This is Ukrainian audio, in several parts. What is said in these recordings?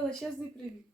величезний привіт!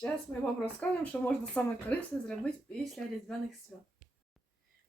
Зараз ми вам розкажемо, що можна саме корисне зробити після різдвяних свят.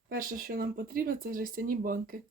Перше, що нам потрібно, це жестяні банки.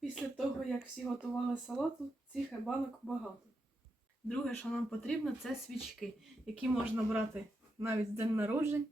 Після того, як всі готували салату, цих банок багато. Друге, що нам потрібно, це свічки, які можна брати навіть з день народжень,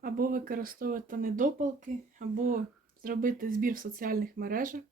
або використовувати недопалки, або зробити збір в соціальних мережах.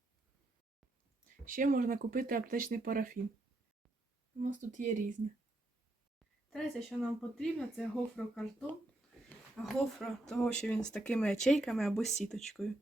Ще можна купити аптечний парафін. У нас тут є різне. Третє, що нам потрібно, це гофрокартон. Гофро того, що він з такими ячейками або сіточкою.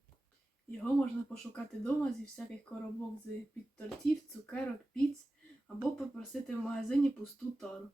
Його можна пошукати вдома зі всяких коробок з під тортів, цукерок, піц, або попросити в магазині пусту тару.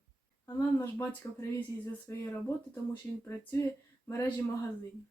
А нам наш батько привіз її за своєї роботи, тому що він працює в мережі магазинів.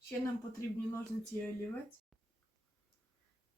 Ще нам потрібні ножниці і олівець.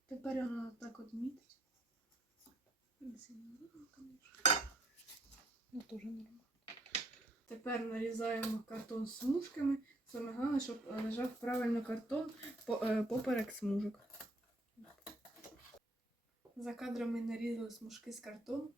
Тепер його так от мітить. Ну, теж нормально. Тепер нарізаємо картон смужками. Саме головне, щоб лежав правильно картон е, поперек смужок. За кадром ми нарізали смужки з картону.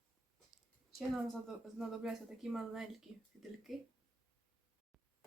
Ще нам знадобляться такі маленькі фітильки.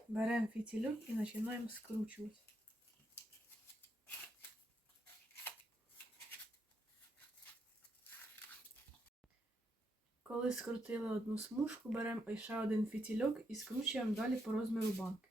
Беремо фітільок і починаємо скручувати. Коли скрутили одну смужку, беремо ще один фітільок і скручуємо далі по розміру банки.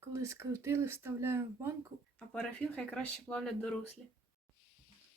Коли скрутили, вставляємо в банку, а парафін хай краще плавлять дорослі.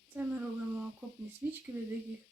Це ми робимо окопні свічки, від яких е,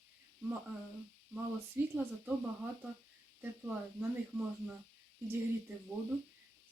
мало світла, зато багато тепла. На них можна підігріти воду,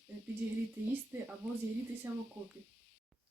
е, підігріти їсти або зігрітися в окопі.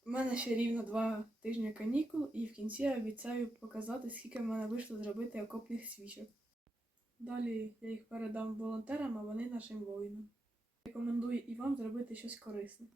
У мене ще рівно два тижні канікул, і в кінці я обіцяю показати, скільки в мене вийшло зробити окопних свічок. Далі я їх передам волонтерам, а вони нашим воїнам. Рекомендую і вам зробити щось корисне.